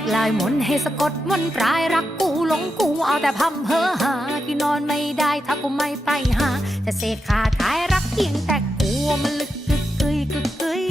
กลายมนให้สะกดมนตรายรักกูหลงกูเอาแต่พำเพอหาที่นอนไม่ได้ถ้ากูไม่ไปหา จะเสกคาถายรักเพียงแต่กูมันลึกกึกกึยกึกกึย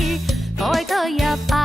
ขอให้เธออย่าไป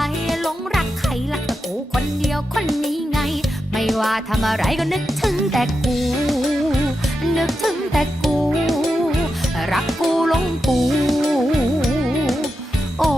หลงรักใครรักแต่กูคนเดียวคนนี้ไง ไม่ว่าทำอะไรก็นึกถึงแต่กู นึกถึงแต่กู รักกูหลงกู โอ้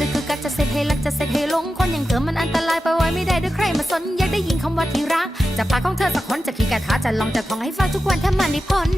ดึกคือกัดจะเสกให้รักจะเสกให้ลงคนอย่างเธอมันอันตรายไปไว้ไม่ได้ด้วยใครมาสนอยากได้ยินคำว่าที่รักจากปากของเธอสักคนจะขี่กระทาจะลองจะท่องให้ฟังทุกวันถ้ามันได้พ้น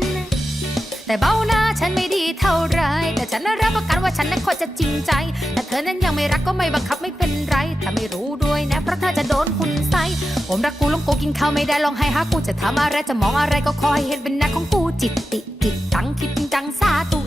แต่เบ้าหน้าฉันไม่ดีเท่าไร แต่ฉันน่ะรับประกันว่าฉันนั้นโคตรจะจริงใจ แต่เธอนั้นยังไม่รักก็ไม่บังคับไม่เป็นไร ถ้าไม่รู้ด้วยนะ เพราะเธอจะโดนคุณใส่ผมรักกูลงกูกินข้าวไม่ได้ลองให้หากูจะทำอะไรจะมองอะไรก็คอยเห็นเป็นหน้าของกูจิตติจิตตังคิดจริงจังสาธุ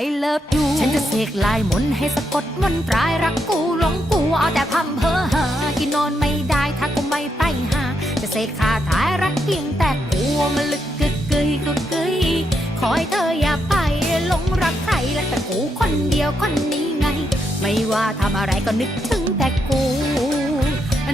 I love you ฉันจะเสกลายมนให้สะกดมนตรายรักกูหลงกูเอาแต่พำเพอหากินนอนไม่ได้ถ้ากูไม่ไปหา จะเสกคาถายรักเพียงแต่กูมันลึกกึกกึยกึกกึยขอให้เธออย่าไปหลงรักใครและแต่กูคนเดียวคนนี้ไง ไม่ว่าทำอะไรก็นึกถึงแต่กู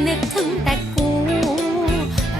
นึกถึงแต่กู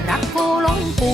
รักกูหลงกู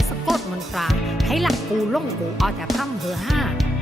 ล่มนต์ให้สะกดมนตราให้หลักกูหลงกูเอาแต่พร่ำเพอห้า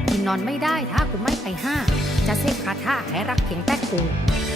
กินนอนไม่ได้ถ้ากูไม่ไปห้า จะเสกคาถาให้รักเพียงแต่กู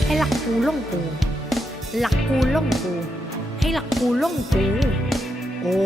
ให้หลักกูหลงกู หลักกูหลงกู ให้หลักกูหลงกู โอ้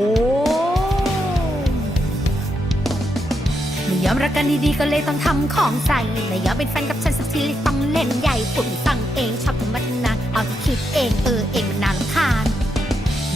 ไม่ยอมรักกันดีๆก็เลยต้องทำของใส่ไม่ยอมเป็นแฟนกับฉันสักทีเลยต้องเล่นใหญ่ปุ่นฟังเองชอบธรรมะนาเอาที่คิดเองเออเอง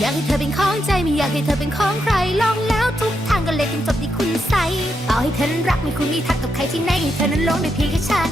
อยากให้เธอเป็นของใจไม่อยากให้เธอเป็นของใครลองแล้วทุกทางก็เลยเป็นจบที่คุณใส่ต่อให้เธอนั้นรักไม่คุณมีทักกับใครที่ไหนให้เธอนั้นลงได้เพียงแค่ฉัน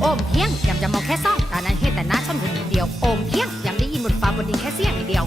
โอมเพียงยำจะมองแค่ซ่องตานั้นเห็นแต่หน้าฉันคนเดียวโอมเพียงยำได้ยินบนฟ้าบนดินแค่เสียงเดียว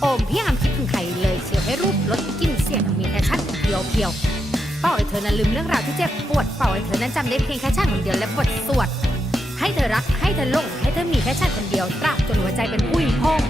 โอมเพียงอำคิดถึงใครเลยเชียวให้รูปลดกินเสียงมีแค่ฉันเดียวเพียวเป้าให้เธอนั้นลืมเรื่องราวที่เจ็บปวดเป้าให้เธอนั้นจำได้เพียงแค่ฉันคนเดียวและบทสวดให้เธอรักให้เธอหลงให้เธอมีแค่ฉันคนเดียวตราบจนหัวใจเป็นผู้หญิงพง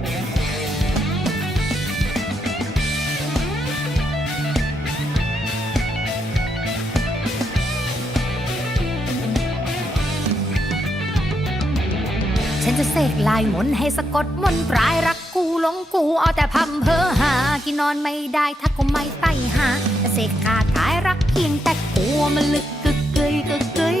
ฉันจะเสกลายมนให้สะกดมนตรายรักกูหลงกูเอาแต่พำเพอหา กินนอนไม่ได้ถ้ากูไม่ไปหาจะเสกคาถายรักเพียงแต่กูมันลึกกึกกึยกึกกึย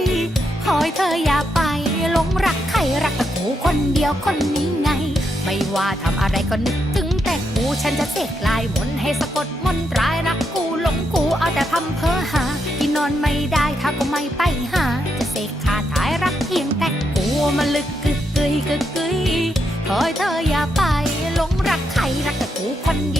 ขอให้เธออย่าไปหลงรักใครรักแต่กูคนเดียวคนนี้ไง ไม่ว่าทำอะไรก็นึกถึงแต่กูฉันจะเสกลายมนให้สะกดมนตรายรักกูหลงกูเอาแต่พำเพอหา กินนอนไม่ได้ถ้ากูไม่ไปหา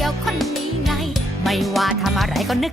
ยวคนนี้ไง ไม่ว่าทำอะไรก็นึก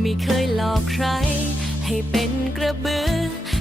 ไม่เคยหลอกใคร ให้เป็นกระบือ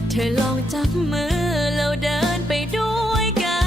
เธอลองจับมือแล้วเดินไปด้วยกั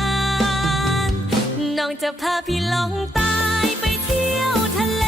น น้องจะพาพี่ลองใตายไปเที่ยวทะเล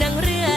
นั่งเรือ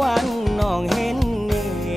วันน้องเห็นเอ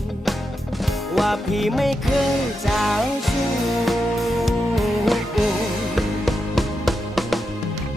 งว่าพี่ไม่เคยเจ้าชู้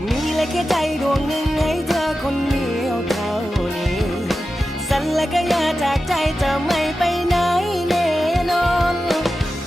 มีและแค่ใจดวงหนึ่งให้เธอคนเดียวเท่านี้ สันและก็อย่าจากใจจะไม่ไปไหนแน่นอน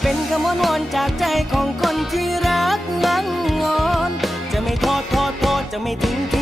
เป็นคำวอนวอนจากใจของคนที่รักงังงอน จะไม่ทอดทอดทอดจะไม่ทิ้ง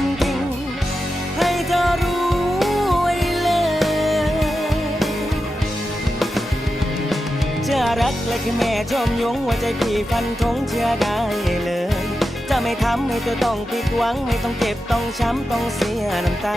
รักและคือแม่ชมยงหัวใจพี่ฟันทงเชื่อได้เลย จะไม่ทำให้ตัวต้องผิดหวัง ไม่ต้องเก็บต้องช้ำต้องเสียน้ำตา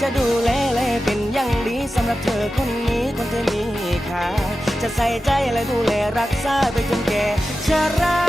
จะดูแลและเป็นอย่างดีสำหรับเธอคนนี้คนจะมีค่าจะใส่ใจและดูแลรักษาไปจนแก่ชรา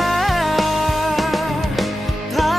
ถ้า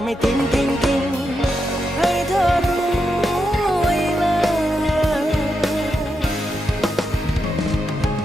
จะไม่ทิ้งทิ้งทิ้งให้เธอรู้อีกเลย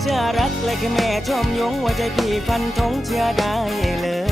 จะรักและแค่แม่ชมยงว่าใจพี่ฟันทงเชื่อได้เลย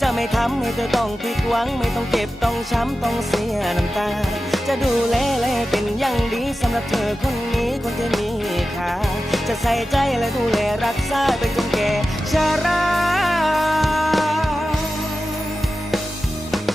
จะไม่ทำให้เธอต้องผิดหวัง ไม่ต้องเก็บต้องช้ำต้องเสียน้ำตา จะดูแลและเป็นอย่างดีสำหรับเธอคนนี้คนที่มีค่าจะใส่ใจและดูแลรักษาไปจนแก่ชรา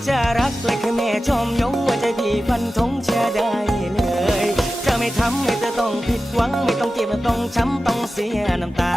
จะรักและแค่แม่ชมยงว่าใจพี่ฟันทงเชื่อได้เลย จะไม่ทำให้เธอต้องผิดหวัง ไม่ต้องเจ็บไม่ต้องช้ำต้องเสียน้ำตา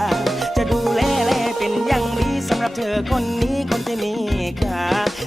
จะดูแลแลเป็นอย่างดีสำหรับเธอคนนี้คนที่มีค่า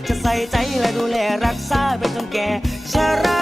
จะใส่ใจและดูแลรักษาไปจนแก่ชรา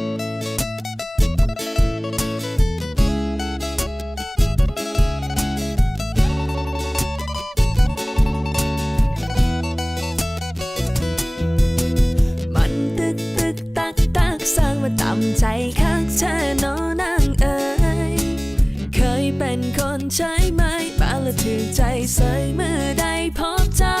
ใช้ไหม มาละถือใจใส่เมื่อได้พบเจ้า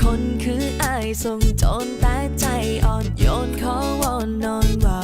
คนคืออายทรงจนแต่ใจอ่อนโยนขอวอนนอนเบา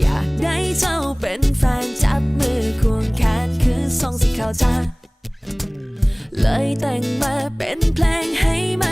อยากได้เจ้าเป็นแฟนจับมือควงแขนคือทรงสีขาวจ้าเลยแต่งมาเป็นเพลงให้มัน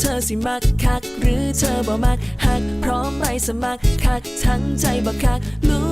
เธอสิมักคัก หรือเธอบ่มักหัก พร้อมไปสมัครคัก ทั้งใจบ่คักลุ้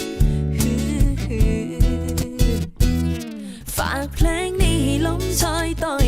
นฝากเพลงนี้ให้ลมชอยต่อ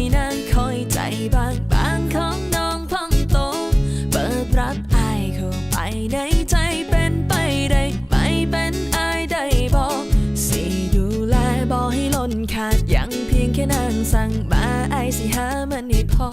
างสั่งมาไอสิหามันให้พอ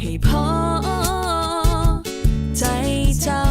ให้พอ ใจเจ้า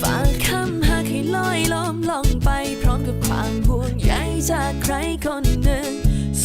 ฝากคำหากให้ลอยล้อมลองไป พร้อมกับความห่วงใยจากใครคนหนึ่ง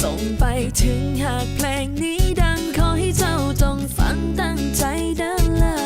ส่งไปถึงหากเพลงนี้ดังขอให้เจ้าจงฟังตั้งใจเดินละ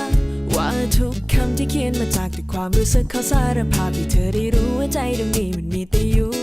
ว่าทุกคำที่เขียนมาจากแต่ความรู้สึกขอสารภาพให้เธอได้รู้ว่าใจตรงนี้มันมีแต่อยู่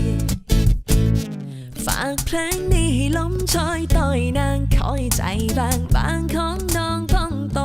ฝากเพลงนี้ให้ล้มชอยต่อยนางคอยใจบางบางของน้องพองโต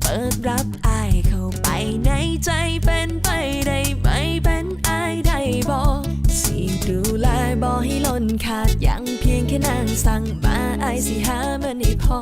เปิดรับอายเข้าไปในใจเป็นไปได้ไหมเป็นอายได้บอกสิดูแลบอให้ล้นขาดยังเพียงแค่นางสั่งมาอายสิหามันให้พอ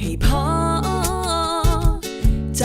ให้พอ ใจ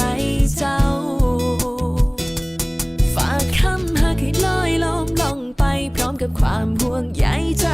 เจ้า ฝากคำหากให้ลอยลมลงไปพร้อมกับความห่วงใย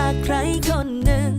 จากใครคนหนึ่ง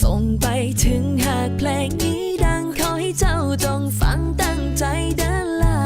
ส่งไปถึงหากเพลงนี้ดังขอให้เจ้าจงฟังตั้งใจเดินละ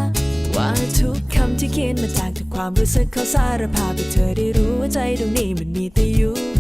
ว่าทุกคำที่เขียนมาจากทุกความรู้สึกเขาสารภาพให้เธอได้รู้ว่าใจตรงนี้มันมีแต่อยู่